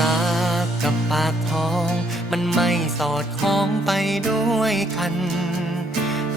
รักกับปากท้อง มันไม่สอดคล้องไปด้วยกัน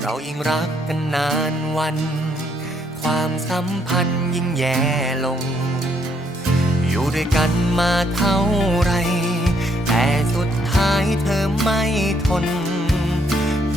เรายิ่งรักกันนานวัน ความสัมพันธ์ยิ่งแย่ลง อยู่ด้วยกันมาเท่าไร แต่สุดท้ายเธอไม่ทน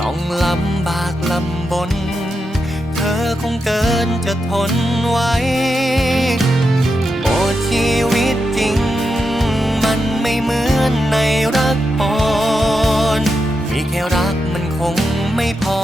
ต้องลำบากลำบน เธอคงเกินจะทนไว้ แค่รักมันคงไม่พอ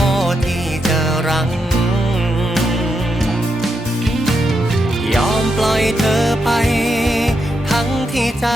ที่จะรัง ยอมปล่อยเธอไป ทั้งที่ใจ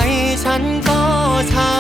ฉันก็ช้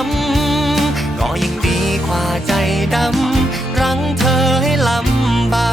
ำก็ยังดีกว่าใจดำ รั้งเธอให้ลำบา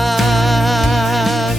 ก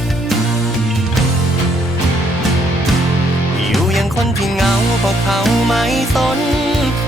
อยู่อยังคนที่เหงาเพราะเขาไม่สน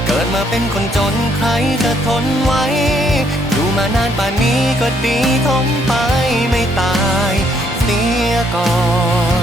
เกิดมาเป็นคนจนใครจะทนไว้ มานานป่านนี้ก็ดีทมไปไม่ตาย เสียก่อ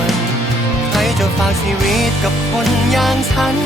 นใครจะฝากชีวิตกับคนอย่างฉัน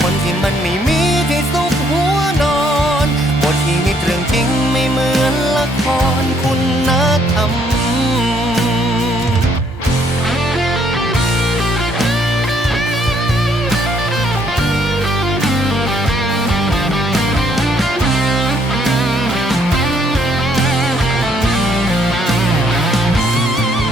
คนที่มันไม่มีที่สุขหัวนอนบทชีวิตเรื่องจริงไม่เหมือนละครคุณนะทำ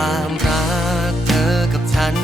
ความรักเธอกับฉัน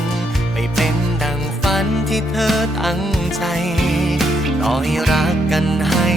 ไม่เป็นดังฝันที่เธอตั้งใจต่อให้รักกันให้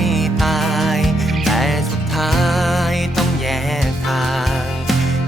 ตาย แต่สุดท้ายต้องแยกทาง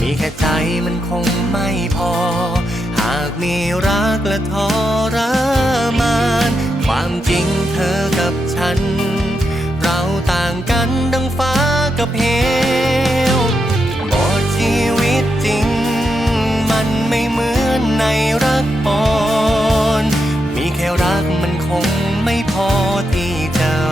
มีแค่ใจมันคงไม่พอ หากมีรักและทอรัก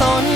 สน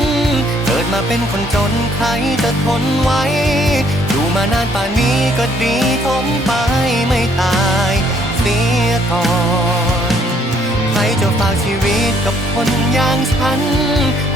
เกิดมาเป็นคนจนใครจะทนไว้ อยู่มานานป่านนี้ก็ดีทมไปไม่ตาย เสียก่อนใครจะฝากชีวิตกับคนอย่างฉัน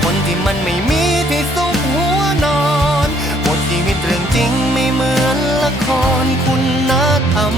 คนที่มันไม่มีที่สุขหัวนอนบทชีวิตเรื่องจริงไม่เหมือนละครคุณธรรม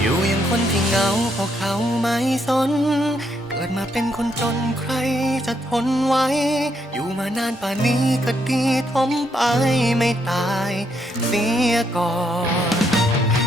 อยู่อยังคนที่เหงาเพราะเขาไม่สน ดมาเป็นคนจนใครจะทนไว้ อยู่มานานป่านนี้ก็ดีทมไปไม่ตาย เสียก่อน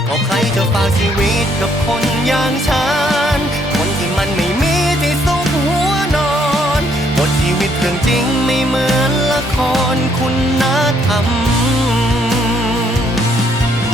ก็ใครจะฝากชีวิตกับคนอย่างฉัน คนที่มันไม่มีที่สุขหัวนอนบทชีวิตเรื่องจริงไม่เหมือนละครคุณนาธรรม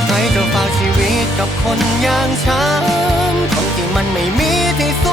ใครจะฝากชีวิตกับคนอย่างฉัน คนที่มันไม่มีที่สุข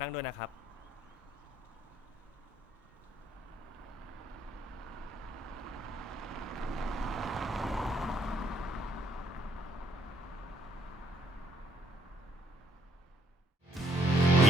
นั่งด้วยนะครับ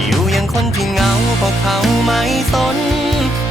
อยู่อยังคนที่เหงาเพราะเขาไม่สน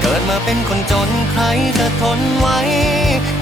เกิดมาเป็นคนจนใครจะทนไว้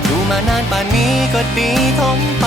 อยู่มานานป่านนี้ก็ดีทมไป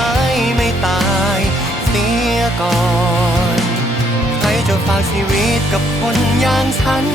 เปล่าชีวิตกับคนอย่างฉัน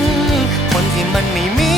คนที่มันไม่มี